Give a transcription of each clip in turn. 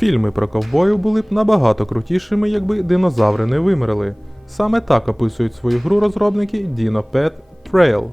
Фільми про ковбоїв були б набагато крутішими, якби динозаври не вимерли. Саме так описують свою гру розробники Dino Pet Trail.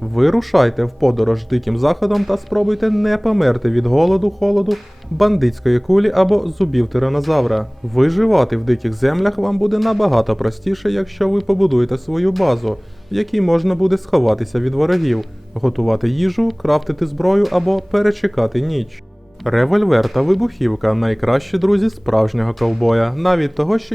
Вирушайте в подорож диким заходом та спробуйте не померти від голоду, холоду, бандитської кулі або зубів тиранозавра. Виживати в диких землях вам буде набагато простіше, якщо ви побудуєте свою базу, в якій можна буде сховатися від ворогів, готувати їжу, крафтити зброю або перечекати ніч. Револьвер та вибухівка найкращі друзі справжнього ковбоя, навіть того, що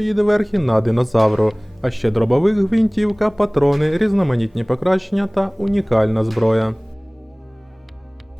їде верхи на динозавру, а ще дробовик, гвинтівка, патрони, різноманітні покращення та унікальна зброя.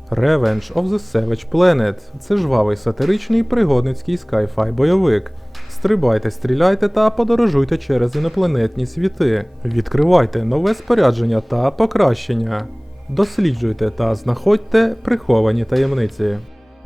Revenge of the Savage Planet це жвавий сатиричний пригодницький скайфай бойовик. Стрибайте, стріляйте та подорожуйте через інопланетні світи. Відкривайте нове спорядження та покращення. Досліджуйте та знаходьте приховані таємниці.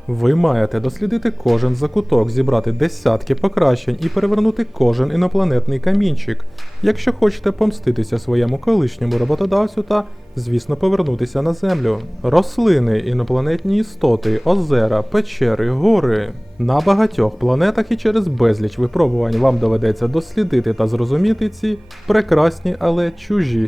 Ви маєте дослідити кожен закуток, зібрати десятки покращень і перевернути кожен інопланетний камінчик, якщо хочете помститися своєму колишньому роботодавцю та, звісно, повернутися на землю. Рослини, інопланетні істоти, озера, печери, гори. На багатьох планетах і через безліч випробувань вам доведеться дослідити та зрозуміти ці прекрасні, але чужі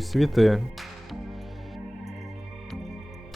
світи.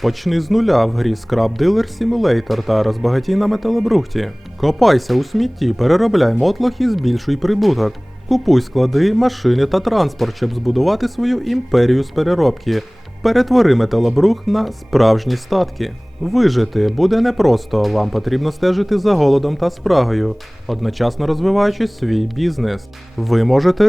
Почни з нуля в грі Scrap Dealer Simulator та розбагатій на металобрухті. Копайся у смітті, переробляй мотлох і збільшуй прибуток. Купуй склади, машини та транспорт, щоб збудувати свою імперію з переробки. Перетвори металобрух на справжні статки. Вижити буде непросто, вам потрібно стежити за голодом та спрагою, одночасно розвиваючи свій бізнес. Ви можете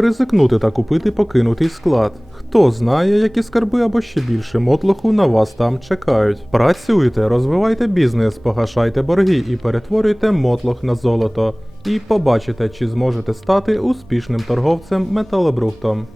ризикнути та купити покинутий склад. Хто знає, які скарби або ще більше мотлоху на вас там чекають. Працюйте, розвивайте бізнес, погашайте борги і перетворюйте мотлох на золото. І побачите, чи зможете стати успішним торговцем металобрухтом.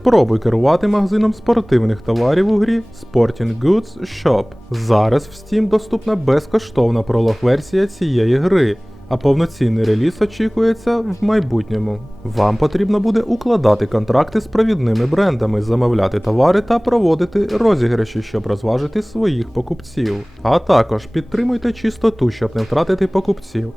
Спробуй керувати магазином спортивних товарів у грі Sporting Goods Shop. Зараз в Steam доступна безкоштовна пролог-версія цієї гри, а повноцінний реліз очікується в майбутньому. Вам потрібно буде укладати контракти з провідними брендами, замовляти товари та проводити розіграші, щоб розважити своїх покупців. А також підтримуйте чистоту, щоб не втратити покупців.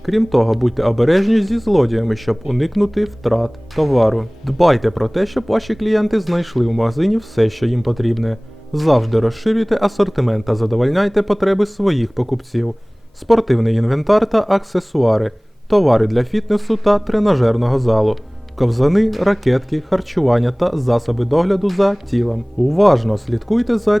Крім того, будьте обережні зі злодіями, щоб уникнути втрат товару. Дбайте про те, щоб ваші клієнти знайшли в магазині все, що їм потрібне. Завжди розширюйте асортимент та задовольняйте потреби своїх покупців. Спортивний інвентар та аксесуари, товари для фітнесу та тренажерного залу, ковзани, ракетки, харчування та засоби догляду за тілом. Уважно слідкуйте за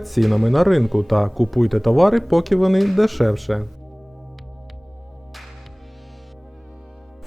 цінами на ринку та купуйте товари, поки вони дешевше.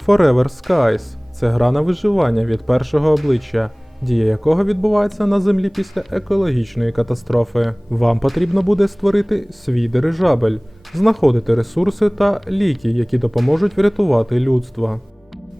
Forever Skies це гра на виживання від першого обличчя, дія якого відбувається на землі після екологічної катастрофи. Вам потрібно буде створити свій дирижабель, знаходити ресурси та ліки, які допоможуть врятувати людство.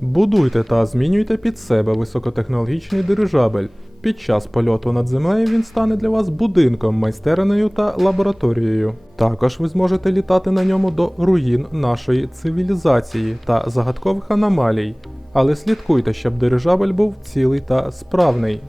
Будуйте та змінюйте під себе високотехнологічний дирижабель. Під час польоту над землею він стане для вас будинком, майстернею та лабораторією. Також ви зможете літати на ньому до руїн нашої цивілізації та загадкових аномалій, але слідкуйте, щоб дирижабель був цілий та справний.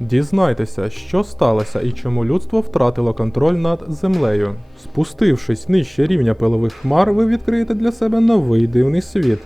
Дізнайтеся, що сталося і чому людство втратило контроль над землею. Спустившись нижче рівня пилових хмар, ви відкриєте для себе новий дивний світ.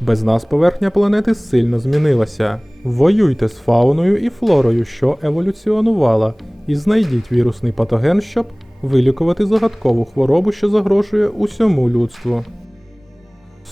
Без нас поверхня планети сильно змінилася. Воюйте з фауною і флорою, що еволюціонувала, і знайдіть вірусний патоген, щоб вилікувати загадкову хворобу, що загрожує усьому людству.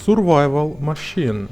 Survival Machine.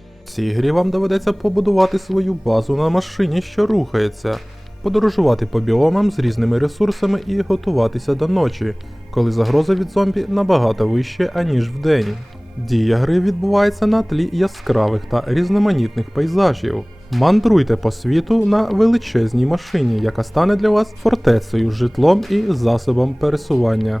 В цій грі вам доведеться побудувати свою базу на машині, що рухається, подорожувати по біомам з різними ресурсами і готуватися до ночі, коли загроза від зомбі набагато вище, аніж вдень. Дія гри відбувається на тлі яскравих та різноманітних пейзажів. Мандруйте по світу на величезній машині, яка стане для вас фортецею, житлом і засобом пересування.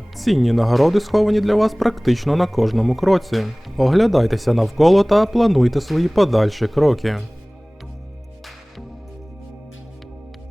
Цінні нагороди сховані для вас практично на кожному кроці. Оглядайтеся навколо та плануйте свої подальші кроки.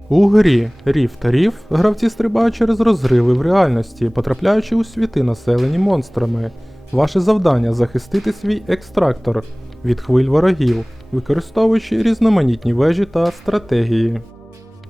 У грі Rift Reef гравці стрибають через розриви в реальності, потрапляючи у світи, населені монстрами. Ваше завдання захистити свій екстрактор від хвиль ворогів, використовуючи різноманітні вежі та стратегії.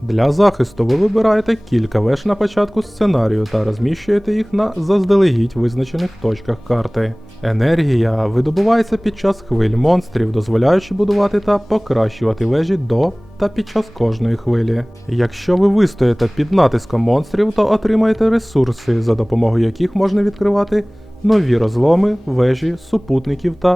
Для захисту ви вибираєте кілька веж на початку сценарію та розміщуєте їх на заздалегідь визначених точках карти. Енергія видобувається під час хвиль монстрів, дозволяючи будувати та покращувати вежі до та під час кожної хвилі. Якщо ви вистоїте під натиском монстрів, то отримаєте ресурси, за допомогою яких можна відкривати нові розломи, вежі, супутників та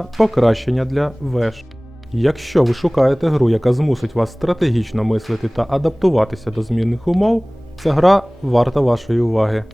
покращення для веж. Якщо ви шукаєте гру, яка змусить вас стратегічно мислити та адаптуватися до змінних умов, ця гра варта вашої уваги.